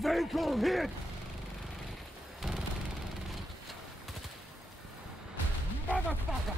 Vehicle hit! Motherfucker!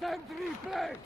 Sentry plate!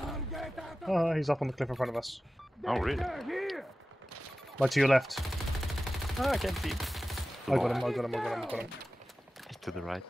Target at the Oh, he's up on the cliff in front of us. Oh, really? They're! Right to your left. Oh, I can't see. I got him, I got him, I got him, I got him. To the right.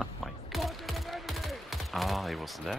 Oh my. Spotted an enemy! Ah, he was there.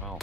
Well,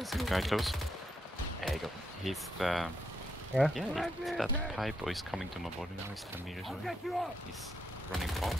is the guy close? Yeah, he got. He's the. Yeah? Yeah, it's that pipe. Oh, he's coming to my body now. He's 10 meters away. get you up! He's running fast.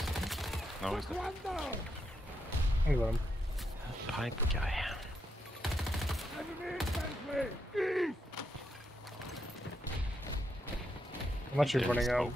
No, he's Put the one down! I got him. pipe guy. Enemy infantry! East! I'm actually There running out.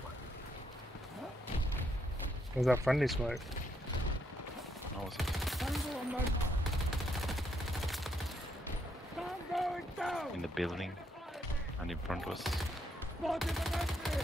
Was that friendly smoke? Oh, was it? Tango on my... Tango is down! In the building. And in front was. Spotted an enemy!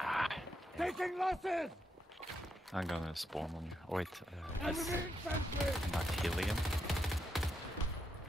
Ah, Taking losses! I'm gonna spawn on you. Oh, wait. Uh, infantry! not again.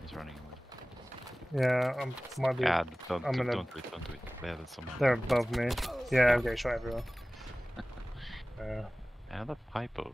He's running away. Yeah, I'm might be. Yeah, don't, I'm don't, gonna- don't do it, don't do it. Yeah, that's someone. They're above me. Yeah, getting shot everywhere. Uh, And a pipo.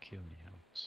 Kill me out.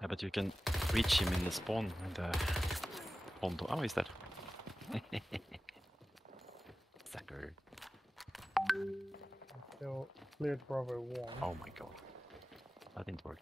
Yeah, but you can reach him in the spawn in the pond. Oh, he's dead. Sucker. still cleared Bravo 1. Oh my god. That didn't work.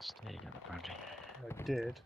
Stay again, apparently. I did.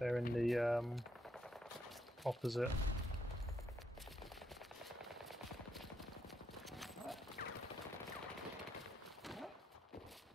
They're in the um, opposite.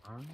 Nice.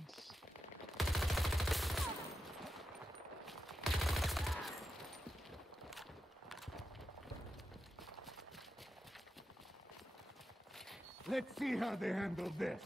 Let's see how they handle this.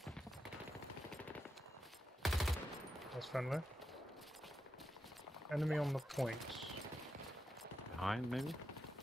That's friendly. Enemy on the point. Behind, maybe?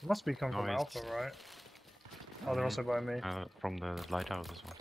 Must be coming No, from it's- Alpha, right? Oh, they're also by me. Uh, from the lighthouse as well.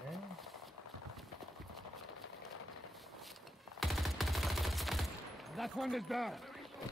Okay. That one is down.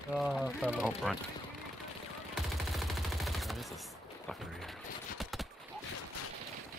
Ah, found Oh, them. right. There is a sucker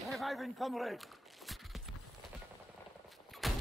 here. Reviving comrade. All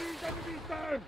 these enemies down.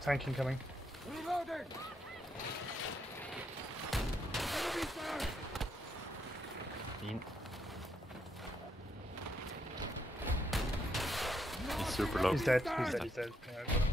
Tank incoming. Reloading. Enemies down. In. He's super low. He's dead, he's dead, he's dead. Yeah, I got him.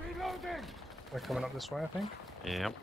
Reloading. They're coming up this way, I think. Yep.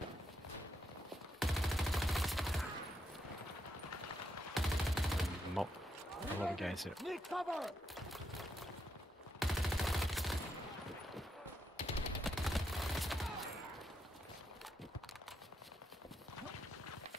A lot of guys here. Need cover.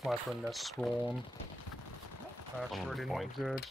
My friend their spawn. That's On really not good.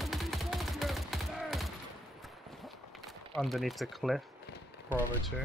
Enemy soldier. There. Underneath the cliff. Bravo 2.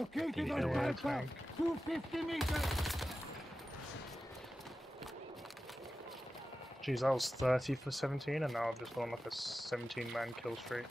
Located on they're Alpha. 250 meters. Jeez, that was 30 for 17, and now I've just gone like a 17 man kill streak.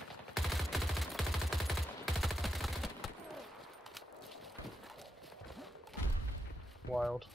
Wild.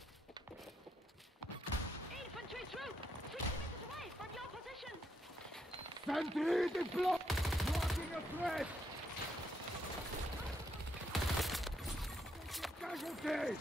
Infantry troop! 60 meters away from your position! Sentry deployed. a threat! Casualties!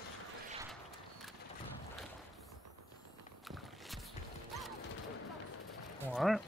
Alright.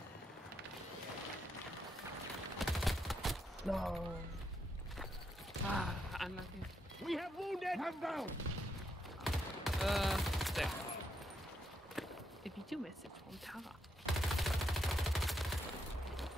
No. Ah, unlucky. We have wounded! Hand down! Uh, there. A video message from Tara.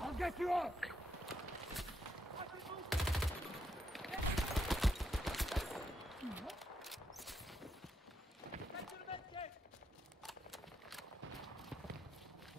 I'll get you up!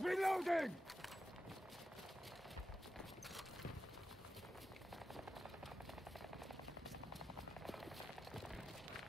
Reloading!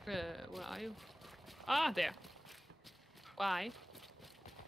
Uh, where are you? Ah, there. Why?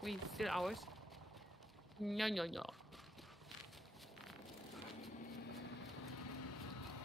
We still ours? No, no, no.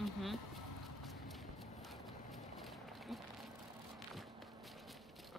Mm-hmm.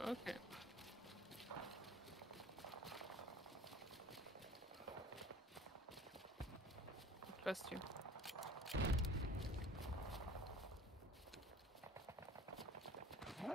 Okay. I Trust you. Um,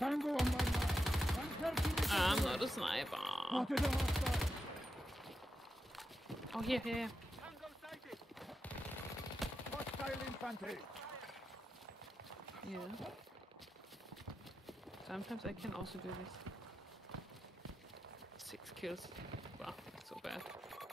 Tango on my mark! 130 meters I'm not a sniper. Oh, here, here, here. Tango sighted! Hostile infantry! Yeah. Sometimes I can also do this. Six kills. Wow, so bad.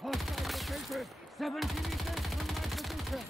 Hostile located! 70 meters from my position!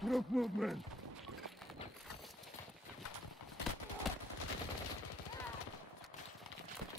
Troop movement!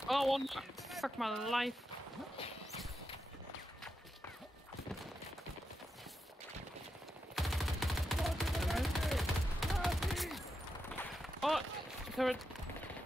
Oh, one. Fuck my life. Nazi! Oh, turret.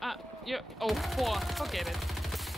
Ah, yeah. Oh, four. Forget it.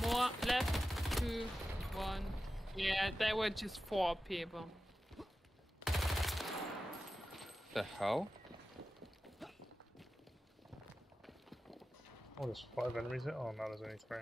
More left. Two. One. Yeah, there were just four people. The hell? Oh, there's five enemies here. Oh, no, there's only three.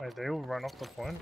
Wait, they all run off the point?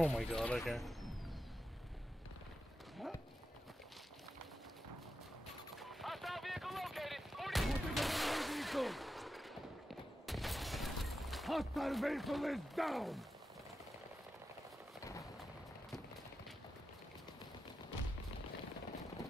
Oh my god, okay. Spotted enemy vehicle! Hostile vehicle is down!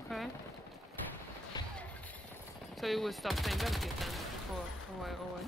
Okay. So you will stop playing Battlefield then for a while or what?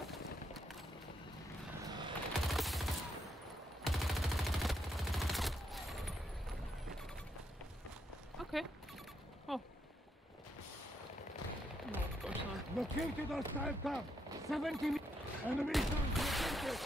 Okay. Oh. No, of course not. Located hostile tank! 70 me- Enemy tank located!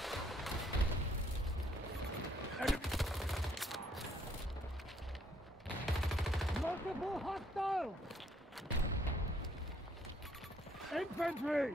Enemy... Multiple hostile! Infantry!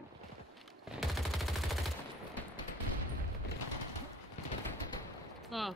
Ah.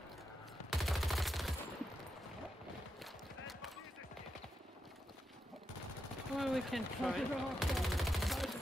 Well, we can try.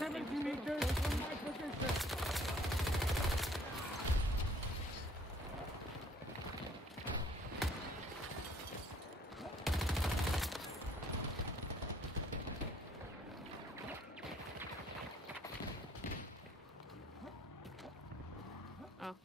70 meters from my position!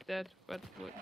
Dead, but what?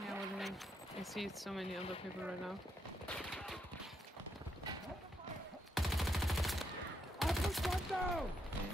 Yeah, you mean? I see so many other people right now. I put one down! Okay.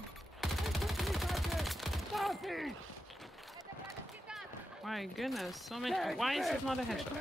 Infantry My goodness, so many. Why is it not a headshot?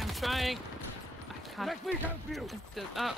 I'm trying. I can't. Let me help you! Uh,